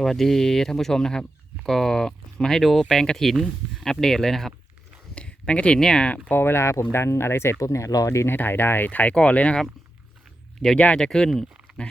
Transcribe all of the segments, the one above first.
สวัสดีท่านผู้ชมนะครับ ก็มาให้ดูแปลงกระถินอัปเดตเลยนะครับ แปลงกระถินเนี่ย พอเวลาผมดันอะไรเสร็จปุ๊บเนี่ยรอดินให้ถ่ายได้ถ่ายก่อนเลยนะครับ เดี๋ยวหญ้าจะขึ้นนะ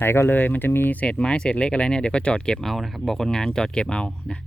ถ่ายก็เลยมันจะมีเศษไม้เศษเล็กอะไรเนี่ยเดี๋ยวก็จอดเก็บเอานะครับ บอกคนงานจอดเก็บเอานะ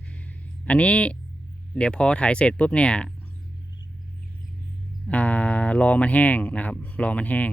อันนี้เดี๋ยวพอถ่ายเสร็จปุ๊บเนี่ยอ่ารอมันแห้งนะครับรอมันแห้ง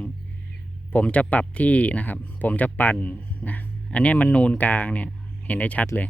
ผมจะปรับที่นะครับ ผมจะปั่นนะ อันนี้มันนูนกลางเนี่ยเห็นได้ชัดเลย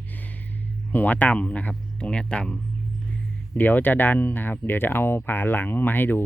หัวต่ำนะครับ ตรงเนี้ยต่ำเดี๋ยวจะดันนะครับ เดี๋ยวจะเอาผาหลังมาให้ดู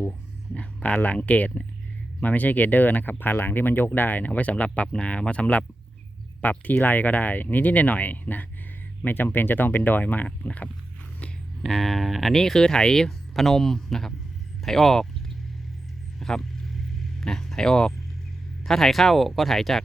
นะผาหลังเกตเนี่ยมันไม่ใช่เกเดอร์นะครับผาหลังที่มันยกได้นะเอาไว้สำหรับปรับนามาสำหรับปรับที่ไร่ก็ได้ นิดๆหน่อยๆนะไม่จำเป็นจะต้องเป็นดอยมากนะครับอ่าอันนี้คือไถพนมนะครับ ไถออกนะครับนะไถออก ถ้าไถเข้าก็ไถจาก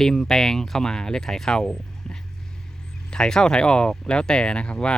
ริมแปลงเข้ามาเรียกไถเข้านะไถเข้าไถออกแล้วแต่นะครับว่า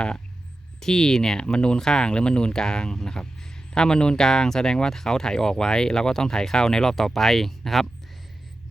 ที่เนี่ยมันนูนข้างหรือมันนูนกลางนะครับ ถ้ามันนูนกลางแสดงว่าเขาไถออกไว้เราก็ต้องไถเข้าในรอบต่อไปนะครับ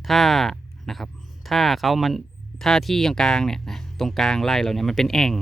ถ้านะครับ ถ้าเขามันถ้าที่กลางเนี่ยนะตรงกลางไร่เราเนี่ยมันเป็นแอ่ง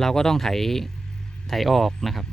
เราก็ต้องไถไถออกนะครับ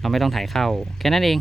เราไม่ต้องไถเข้าแค่นั้นเอง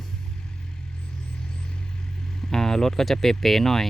อ่ารถก็จะเป๋ๆหน่อย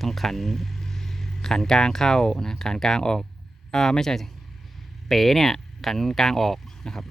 ต้องขันขันกลางเข้านะขันกลางออกอ่าไม่ใช่สิเป๋เนี่ยขันกลางออกนะครับ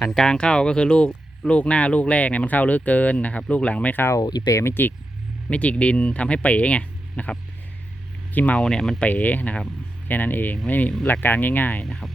ขันกลางเข้าก็คือลูกลูกหน้าลูกแรกเนี่ยมันเข้าลึกเกินนะครับ ลูกหลังไม่เข้าอีเป๋ไม่จิก ไม่จิกดินทำให้เป๋ไงนะครับขี้เมาเนี่ยมันเป๋นะครับแค่นั้นเองไม่มีหลักการง่าย ๆนะครับ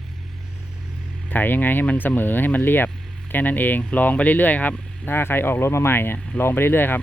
ถ่ายยังไงให้มันเสมอให้มันเรียบ แค่นั้นเอง ลองไปเรื่อยๆครับ ถ้าใครออกรถมาใหม่อะลองไปเรื่อยๆครับ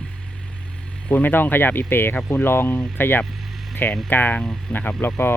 คุณไม่ต้องขยับอีเป๋ครับ คุณลองขยับแขนกลางนะครับ แล้วก็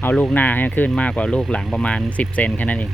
เอาลูกหน้าให้ขึ้นมากกว่าลูกหลังประมาณ 10เซนแค่นั้นเอง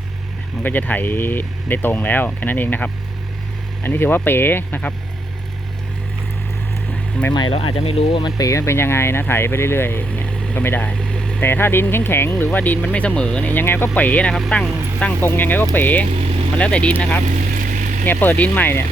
มันก็จะไถได้ตรงแล้วแค่นั้นเองนะครับ อันนี้ถือว่าเป๋นะครับใหม่ๆเราอาจจะไม่รู้ว่ามันเป๋มันเป็นยังไงนะไถไปเรื่อยๆเนี่ยก็ไม่ได้ แต่ถ้าดินแข็งๆหรือว่าดินมันไม่เสมอเนี่ยยังไงก็เป๋นะครับ ตั้งตั้งตรงยังไงก็เป๋มันแล้วแต่ดินนะครับ เนี่ยเปิดดินใหม่เนี่ย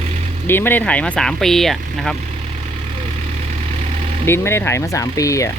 ดินไม่ได้ไถมาสามปีอะนะครับ ดินไม่ได้ไถมาสามปีอะ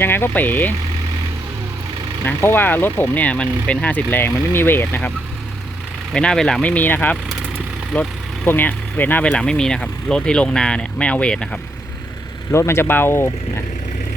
ยังไงก็เป๋นะเพราะว่ารถผมเนี่ยมันเป็นห้าสิบแรงมันไม่มีเวทนะครับเวทหน้าเวทหลังไม่มีนะครับรถพวกเนี้ยเวทหน้าเวทหลังไม่มีนะครับรถที่ลงนาเนี่ยไม่เอาเวทนะครับรถมันจะเบานะ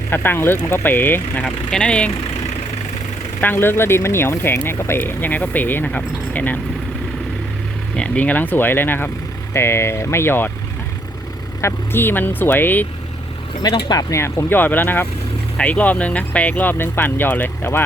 ถ้าตั้งลึกมันก็เป๋นะครับแค่นั้นเอง ตั้งลึกแล้วดินมันเหนียวมันแข็งเนี่ยก็เป๋ยังไงก็เป๋นะครับแค่นั้นเนี่ยดินกำลังสวยเลยนะครับ แต่ไม่หยอด ถ้าที่มันสวย ไม่ต้องปรับเนี่ย ผมหยอดไปแล้วนะครับไถอีกรอบนึงนะแปลอีกรอบนึงปั่นหยอดเลย แต่ว่า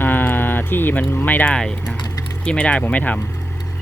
อ่าที่มันไม่ได้นะครับที่ไม่ได้ผมไม่ท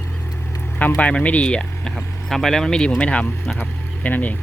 ำทำไปมันไม่ดีอะนะครับทำไปแล้วมันไม่ดีผมไม่ทำนะครับแค่นั้นเอง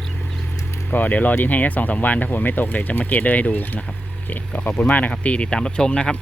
ก็เดี๋ยวรอดินแห้งแค่สองสามวันถ้าฝนไม่ตกเดี๋ยวจะมาเกตเดอร์ให้ดูนะครับโอเคก็ขอบคุณมากนะครับที่ติดตามรับชมนะครับ